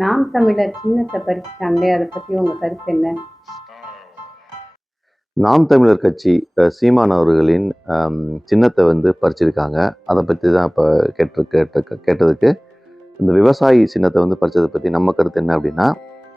நாம் தமிழர் சின்னத்தை பறிச்சுட்டாங்களே அதை பற்றி உங்கள் கருத்து என்ன? நாம் தமிழர் கட்சி சீமான் அவர்களின் சின்னத்தை வந்து பறிச்சிருக்காங்க. அதை பற்றி தான் இப்போ கேட்டு கேட்டு கேட்டதுக்கு இந்த விவசாயி சின்னத்தை வந்து பறிச்சதை பற்றி நம்ம கருத்து என்ன அப்படின்னா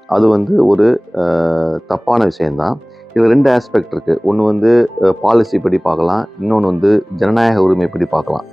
அது வந்து ஒரு தப்பான விஷயம்தான். இதில் ரெண்டு ஆஸ்பெக்ட் இருக்குது ஒன்று வந்து பாலிசி படி பார்க்கலாம். இன்னொன்று வந்து ஜனநாயக உரிமை படி பார்க்கலாம்.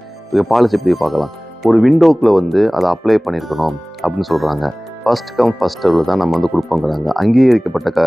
பாலிசி படி பார்க்கலாம். ஒரு விண்டோக்குள்ளே வந்து அதை அப்ளை பண்ணியிருக்கணும் அப்படின்னு சொல்கிறாங்க ஃபஸ்ட் கம் ஃபர்ஸ்ட் தான் நம்ம வந்து கொடுப்போங்கிறாங்க. அங்கீகரிக்கப்பட்ட க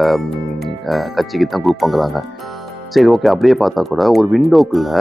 கட்சிக்கு தான் கொடுப்போங்கிறாங்க. சரி ஓகே. அப்படியே பார்த்தா கூட ஒரு விண்டோக்குள்ளே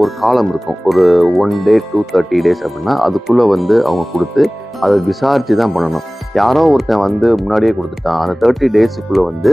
ஒரு காலம் இருக்கும். ஒரு one day two thirty days அப்படின்னா அதுக்குள்ளே வந்து அவங்க கொடுத்து அதை விசாரித்து தான் பண்ணணும். யாரோ ஒருத்தன் வந்து முன்னாடியே கொடுத்துட்டான். அந்த தேர்ட்டி டேஸுக்குள்ளே வந்து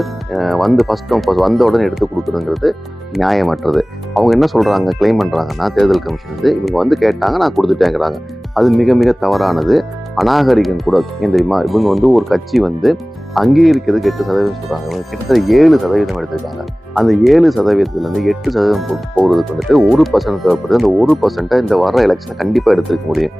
வந்து ஃபஸ்ட் கம் ஃபஸ்ட் வந்த உடனே எடுத்து கொடுக்குறதுங்கிறது நியாயமற்றது. அவங்க என்ன சொல்கிறாங்க க்ளைம் பண்ணுறாங்கன்னா தேர்தல் கமிஷன் வந்து இவங்க வந்து கேட்டாங்க நான் கொடுத்துட்டேங்கிறாங்க. அது மிக மிக தவறானது. அநாகரிகம் கூட ஏன் தெரியுமா? இவங்க வந்து ஒரு கட்சி வந்து அங்கீகரிக்கிறதுக்கு எட்டு சதவீதம் சொல்கிறாங்க இவங்க கிட்டத்தட்ட ஏழு சதவீதம் எடுத்திருக்காங்க. அந்த ஏழு சதவீதத்துலேருந்து எட்டு சதவீதம் போகிறதுக்கு வந்துட்டு ஒரு பர்சன்ட் தேவைப்படுது. அந்த ஒரு பர்சன்ட்டை இந்த வர எலெக்ஷனில் கண்டிப்பாக எடுத்துருக்க முடியும்.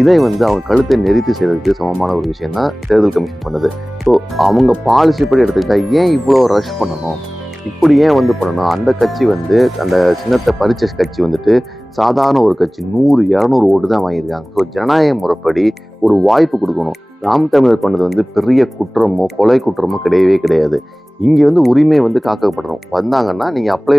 இதை வந்து அவங்க கழுத்தை நெறித்து செய்யறதுக்கு சமமான ஒரு விஷயம் தான் தேர்தல் கமிஷன் பண்ணுது. ஸோ அவங்க பாலிசி படி எடுத்துக்கிட்டா ஏன் இவ்வளோ ரஷ் பண்ணணும்? இப்படி ஏன் வந்து பண்ணணும்? அந்த கட்சி வந்து அந்த சின்னத்தை பறிச்ச கட்சி வந்துட்டு சாதாரண ஒரு கட்சி நூறு இரநூறு ஓட்டு தான் வாங்கியிருக்காங்க. ஸோ ஜனநாயக முறைப்படி ஒரு வாய்ப்பு கொடுக்கணும். நாம் தமிழர் பண்ணது வந்து பெரிய குற்றமோ கொலை குற்றமோ கிடையவே கிடையாது. இங்கே வந்து உரிமை வந்து காக்கப்படணும். வந்தாங்கன்னா நீங்கள் அப்ளை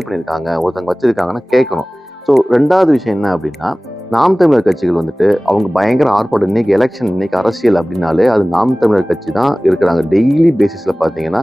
பண்ணியிருக்காங்க ஒருத்தவங்க வச்சுருக்காங்கன்னா கேட்கணும். ஸோ ரெண்டாவது விஷயம் என்ன அப்படின்னா நாம் தமிழர் கட்சிகள் வந்துட்டு அவங்க பயங்கர ஆர்ப்பாட்டம். இன்னைக்கு எலெக்ஷன் இன்னைக்கு அரசியல் அப்படின்னாலே அது நாம் தமிழர் கட்சி தான் இருக்கிறாங்க. டெய்லி பேசிஸில் பார்த்தீங்கன்னா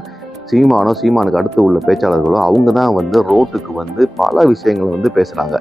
சீமானோ சீமானுக்கு அடுத்து உள்ள பேச்சாளர்களோ அவங்க தான் வந்து ரோட்டுக்கு வந்து பல விஷயங்களை வந்து பேசுகிறாங்க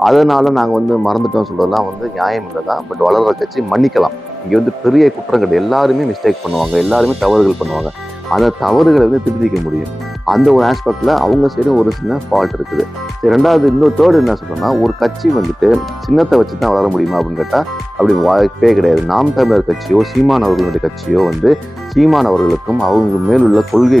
அதனால் நாங்கள் வந்து மறந்துட்டோம் சொல்கிறதெல்லாம் வந்து நியாயம் இல்லை தான். பட் வளர்கிற கட்சி மன்னிக்கலாம். இங்கே வந்து பெரிய குற்றம் கிடையாது எல்லாருமே மிஸ்டேக் பண்ணுவாங்க. எல்லாருமே தவறுகள் பண்ணுவாங்க. அந்த தவறுகளை வந்து திருத்திக்க முடியும். அந்த ஒரு ஆஸ்பெக்டில் அவங்க சைடும் ஒரு சின்ன ஃபால்ட் இருக்குது. சரி ரெண்டாவது இன்னொரு தேர்ட் என்ன சொல்லணும்னா ஒரு கட்சி வந்துட்டு சின்னத்தை வச்சு தான் வளர முடியுமா அப்படின்னு கேட்டால் அப்படி வாய்ப்பே கிடையாது. நாம் தமிழர் கட்சியோ சீமான் அவர்களுடைய கட்சியோ வந்து சீமான் அவர்களுக்கும் அவங்க மேலுள்ள கொள்கை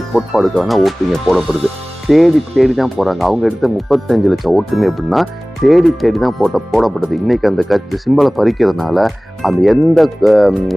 கோட்பாடுக்கான ஓட்டுங்க போடப்படுது. தேடி தேடி தான் போகிறாங்க அவங்க எடுத்த முப்பத்தஞ்சு லட்சம் ஓட்டுமே அப்படின்னா தேடி தேடி தான் போட்ட போடப்பட்டது. இன்னைக்கு அந்த கட்சி சிம்பலை பறிக்கிறதுனால அந்த எந்த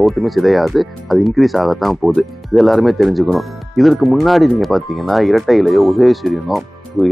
ஓட்டுமே சிதையாது. அது இன்க்ரீஸ் ஆகத்தான் போகுது. இது எல்லாருமே தெரிஞ்சுக்கணும். இதற்கு முன்னாடி நீங்கள் பார்த்தீங்கன்னா இரட்டையிலையோ உதயசூரியனோ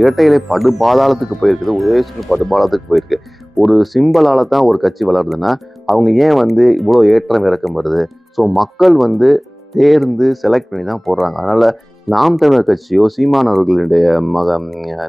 இரட்டையிலே படுபாதாளத்துக்கு போயிருக்குது. உதயசூரியன் படுபாதாளத்துக்கு போயிருக்கு. ஒரு சிம்பிளால் தான் ஒரு கட்சி வளருதுன்னா அவங்க ஏன் வந்து இவ்வளோ ஏற்றம் இறக்கம் வருது? ஸோ மக்கள் வந்து தேர்ந்து செலக்ட் பண்ணி தான் போடுறாங்க. அதனால் நாம் தமிழர் கட்சியோ சீமான் அவர்களுடைய மக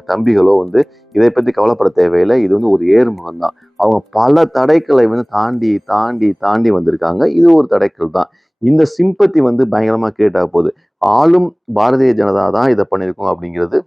தம்பிகளோ வந்து இதை பற்றி கவலைப்பட தேவையில்லை. இது வந்து ஒரு ஏறுமுகம் தான். அவங்க பல தடைகளை வந்து தாண்டி தாண்டி தாண்டி வந்திருக்காங்க. இது ஒரு தடைக்கல் தான். இந்த சிம்பத்தி வந்து பயங்கரமாக கிரியேட் போகுது. ஆளும் பாரதிய ஜனதா தான் இதை பண்ணியிருக்கோம் அப்படிங்கிறது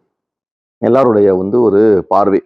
எல்லாருடைய வந்து ஒரு பார்வை.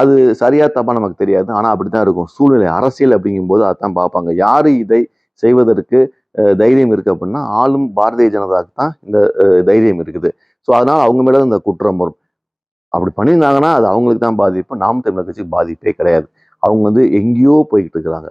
அது சரியா தப்பா நமக்கு தெரியாது. ஆனால் அப்படி தான் இருக்கும். சூழ்நிலை அரசியல் அப்படிங்கும்போது அதான் பார்ப்பாங்க. யார் இதை செய்வதற்கு தைரியம் இருக்குது அப்படின்னா ஆளும் பாரதிய ஜனதாக்கு தான் இந்த தைரியம் இருக்குது. ஸோ அதனால் அவங்க மேலே இந்த குற்றம் வரும். அப்படி பண்ணியிருந்தாங்கன்னா அது அவங்களுக்கு தான் பாதிப்பு நாம் தமிழர் கட்சிக்கு பாதிப்பே கிடையாது. அவங்க வந்து எங்கேயோ போய்கிட்டு இருக்கிறாங்க.